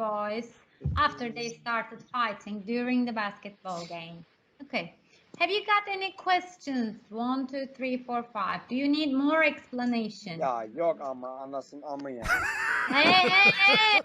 boys after they started fighting during the basketball game. Okay. Have you got any questions? One, two, three, four, five. Do you need more explanation? Ya yok ama anasın amı ya. Hey, hey, hey!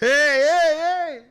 Hey hey hey.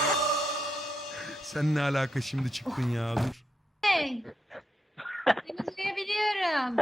Sen ne alaka şimdi çıktın ya dur. hey! Seni duyabiliyorum.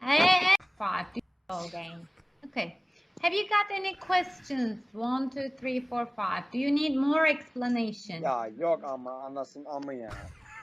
Hey, hey! Five. Basketball game. Okay. Have you got any questions? One, two, three, four, five. Do you need more explanation? Ya yok ama anasın amı ya.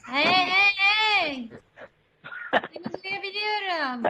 Hey, hey, hey! Seni duyabiliyorum.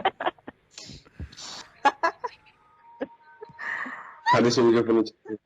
Kardeşim mikrofonu çıktı.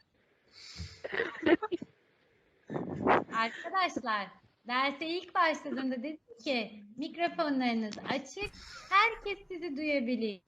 Arkadaşlar, derse ilk başladığımda dedim ki mikrofonlarınız açık, herkes sizi duyabilir.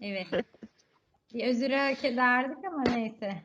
Evet. Bir özürü hak ederdik ama neyse.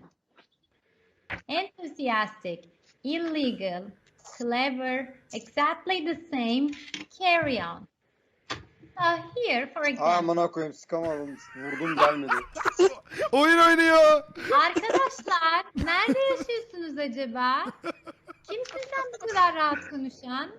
Enthusiastic, illegal, clever, exactly the same, carry on. So here, for example, Amına koyayım sıkamadım. Vurdum gelmedi. Oyun oynuyor. Arkadaşlar nerede yaşıyorsunuz acaba? Kim sizden bu kadar rahat konuşan?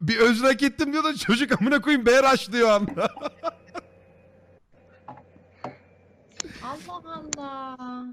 Bir özür hak ettim diyor da çocuk amına koyayım BRH diyor anda. Allah Allah.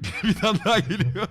bir tane daha geliyor.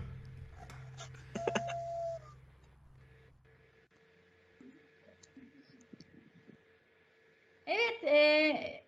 Evet, e,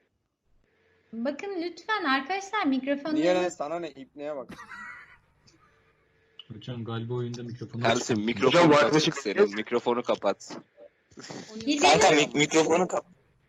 bakın lütfen arkadaşlar mikrofonları Niye lan sana ne ipneye bak. Hocam galiba oyunda mikrofonu Ersin Hocam mikrofonu açık senin. Mikrofonu kapat. Kanka mik- mikrofonu kap.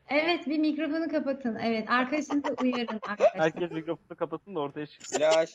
Evet, bir mikrofonu kapatın. Evet, arkadaşınızı uyarın arkadaşlar. Herkes mikrofonu kapatsın da ortaya çıksın. Flash.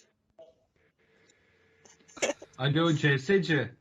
Alo CSC.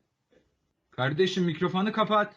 Kardeşim mikrofonu kapat.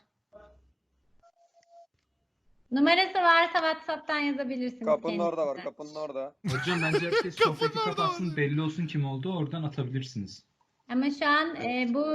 Numarası varsa WhatsApp'tan yazabilirsiniz. Kapının orada var kendisine. kapının orada. Hocam bence herkes sohbeti kapatsın belli olsun kim oldu oradan atabilirsiniz. Ama şu an e, bu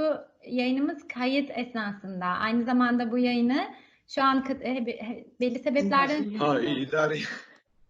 yayınımız kayıt esnasında. Aynı zamanda bu yayını şu an kat- e, be- he- belli sebeplerden Ha idare.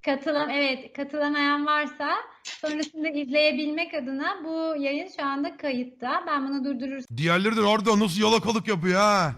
katılan evet katılamayan varsa sonrasında izleyebilmek adına bu yayın şu anda kayıtta. Ben bunu durdurursam Diğerleri de orada nasıl yalakalık yapıyor ha.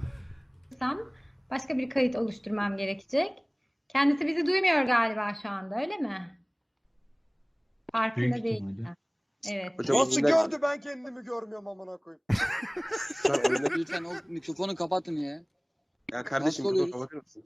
Başka bir kayıt oluşturmam gerekecek. Kendisi bizi duymuyor galiba şu anda öyle mi? Farkında Büyük değil. ihtimalle. Evet. Hocam Nasıl oyunda- gördü ben kendimi görmüyorum amına koyayım. Sen oyunda- Lütfen o mikrofonu kapatın ya. Ya kardeşim Nasıl mikrofonu oluyoruz? kapatır mısın?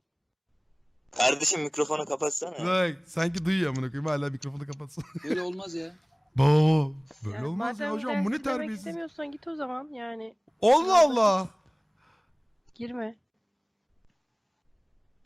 Kardeşim mikrofonu kapatsana. Bak sanki duyuyor amına koyayım hala mikrofonu kapatsın. Böyle olmaz ya. Bo böyle Yani olmaz ya madem hocam bu ne demek terbiyesiz. istemiyorsan git o zaman yani Allah Allah. girme.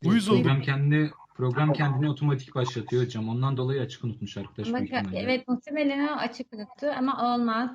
Uyuz oldum. Program kendini program kendini otomatik başlatıyor hocam. Ondan dolayı açık unutmuş arkadaş ihtimalle. evet muhtemelen açık unuttu ama olmaz.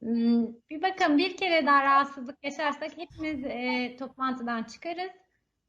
Hmm, Bir bakın bir kere daha rahatsızlık yaşarsak hepimiz e, toplantıdan çıkarız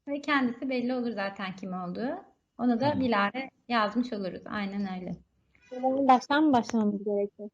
ve kendisi belli olur zaten kim olduğu. Onu da bilare yazmış oluruz. Aynen öyle. Baştan mı başlamamız gerekiyor?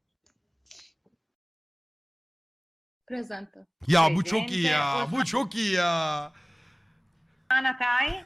Presente. Ya bu çok iyi ya. Bu çok iyi ya. Osman Atay.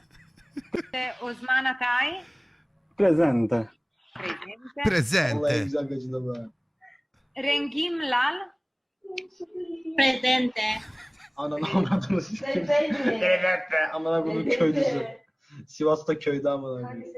Osman Atay. Presente. Presente. Presente. güzel gacında bu. Rengim Lal. Presente. Ananı avradını sikeyim. Evet be amına koyduğum köylüsü. Sivas'ta köyde amına koyayım.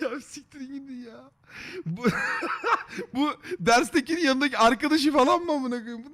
Ya siktirin gidin ya. Bu, bu derstekinin yanındaki arkadaşı falan mı amına koyayım?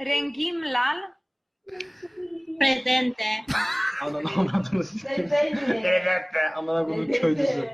Rengim Lal. Presente. Ananı avradını sikeyim. Evet be amına koyduğum köylüsü.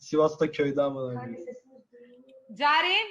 Sivas'ta köyde amına koyayım. Carim.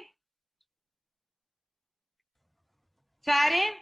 Carim.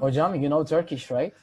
Hocam you know Turkish right?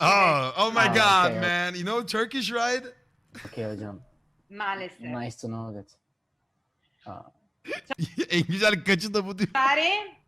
Oh, oh my Ah, god okay. man. You know Turkish right? Okay hocam. Maalesef. Nice to know that. en güzel kaçı da bu diyor. Carim.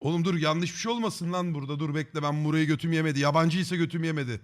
Oğlum dur yanlış bir şey olmasın lan burada. Dur bekle ben burayı götüm yemedi. Yabancıysa götüm yemedi.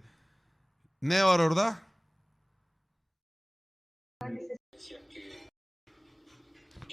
Ne var orada?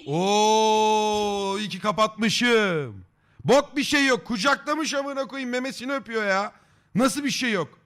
Oo, iyi ki kapatmışım. Bok bir şey yok. Kucaklamış amına koyayım memesini öpüyor ya. Nasıl bir şey yok?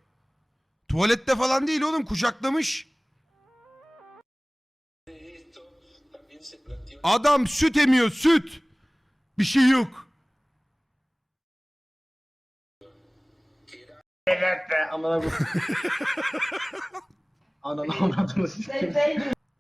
Tuvalette falan değil oğlum kucaklamış. Adam süt emiyor süt. Bir şey yok. Evet be amına koyayım. Ananı avradını.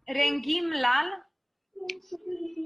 Rengim lal.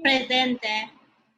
Presente.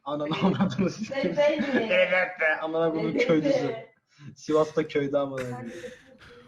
Ananı avradını sikeyim. Evet be amına koyayım köylüsü. Sivas'ta köyde amına.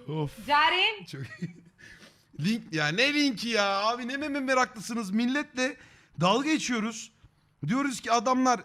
Of. Carin. Çok Link ya ne linki ya abi ne meme meraklısınız milletle dalga geçiyoruz. Diyoruz ki adamlar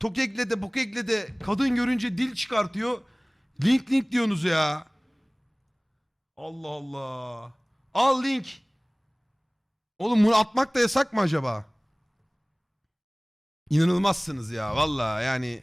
tokekle de bokekle de kadın görünce dil çıkartıyor. Link link diyorsunuz ya. Allah Allah. Al link. Oğlum bunu atmak da yasak mı acaba? İnanılmazsınız ya valla yani.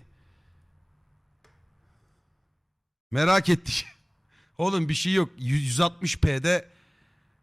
Merak ettik. Oğlum bir şey yok. 160p'de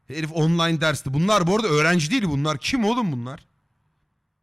herif online dersti. Bunlar bu arada öğrenci değil bunlar. Kim oğlum bunlar?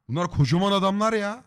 Bunlar kocaman adamlar ya.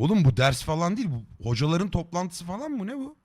Oğlum bu ders falan değil. Bu hocaların toplantısı falan mı? Ne bu?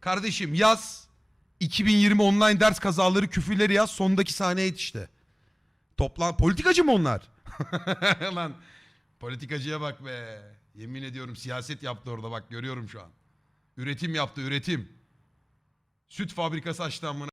Kardeşim yaz. 2020 online ders kazaları küfürleri yaz. Sondaki sahneye et işte. Toplan politikacı mı onlar? Lan politikacıya bak be. Yemin ediyorum siyaset yaptı orada bak görüyorum şu an. Üretim yaptı üretim. Süt fabrikası açtı amına.